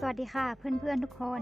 สวัสดีค่ะเพื่อนๆทุกคน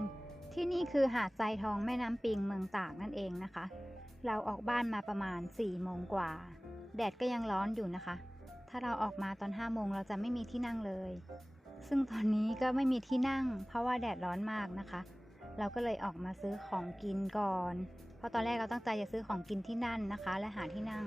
ที่นี่คือหาดทรายทองแม่น้ำปิงเมืองตากนั่นเองนะคะ เราออกบ้านมาประมาณ4ี่โมงกว่า แดดก็ยังร้อนอยู่นะคะ ถ้าเราออกมาตอน5้าโมงเราจะไม่มีที่นั่งเลย ซึ่งตอนนี้ก็ไม่มีที่นั่ง เพราะว่าแดดร้อนมากนะคะ เราก็เลยออกมาซื้อของกินก่อน เพราะตอนแรกเราตั้งใจจะซื้อของกินที่นั่นนะคะ และหาที่นั่ง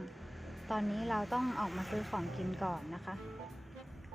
ตอนนี้เราต้องออกมาซื้อของกินก่อนนะคะ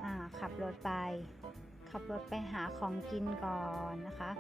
อ่าขับรถไป ขับรถไปหาของกินก่อนนะคะ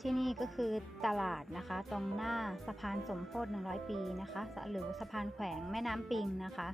ที่นี่ก็คือตลาดนะคะ ตรงหน้าสะพานสมโพธิ100 ปีนะคะหรือสะพานแขวงแม่น้ำปิงนะคะ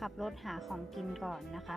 ขับรถหาของกินก่อนนะคะ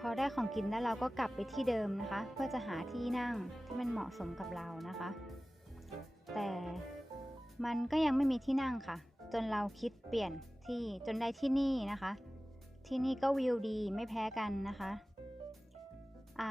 พอได้ของกินแล้วเราก็กลับไปที่เดิมนะคะ เพื่อจะหาที่นั่งที่มันเหมาะสมกับเรานะคะ แต่มันก็ยังไม่มีที่นั่งค่ะ จนเราคิดเปลี่ยนที่จนได้ที่นี่นะคะ ที่นี่ก็วิวดีไม่แพ้กันนะคะ อ่า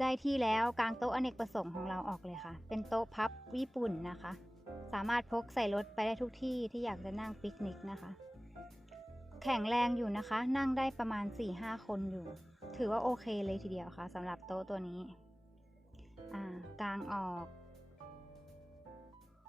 ได้ที่แล้วกางโต๊ะอเนกประสงค์ของเราออกเลยค่ะ เป็นโต๊ะพับญี่ปุ่นนะคะ สามารถพกใส่รถไปได้ทุกที่ที่อยากจะนั่งปิกนิกนะคะ แข็งแรงอยู่นะคะ นั่งได้ประมาณ 4-5 คนอยู่ ถือว่าโอเคเลยทีเดียวค่ะสำหรับโต๊ะตัวนี้ อ่ากางออก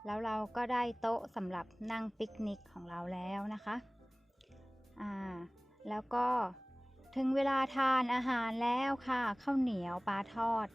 แล้วเราก็ได้โต๊ะสำหรับนั่งปิกนิกของเราแล้วนะคะ อ่า แล้วก็ ถึงเวลาทานอาหารแล้วค่ะข้าวเหนียวปลาทอด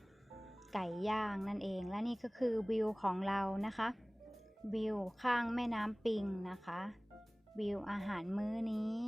ไก่ย่างนั่นเองและนี่ก็คือวิวของเรานะคะวิวข้างแม่น้ำปิงนะคะวิวอาหารมื้อนี้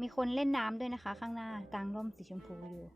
มีคนเล่นน้ำด้วยนะคะ ข้างหน้ากลางร่มสีชมพูอยู่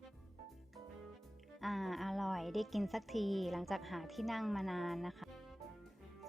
อ่าอร่อยได้กินสักทีหลังจากหาที่นั่งมานานนะคะ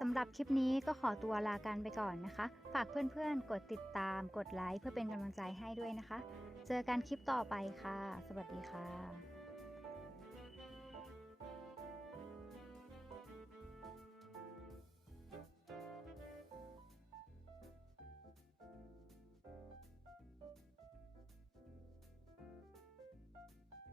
สำหรับคลิปนี้ก็ขอตัวลากันไปก่อนนะคะ ฝากเพื่อนๆ กดติดตาม กดไลค์เพื่อเป็นกำลังใจให้ด้วยนะคะ เจอกันคลิปต่อไปค่ะ สวัสดีค่ะ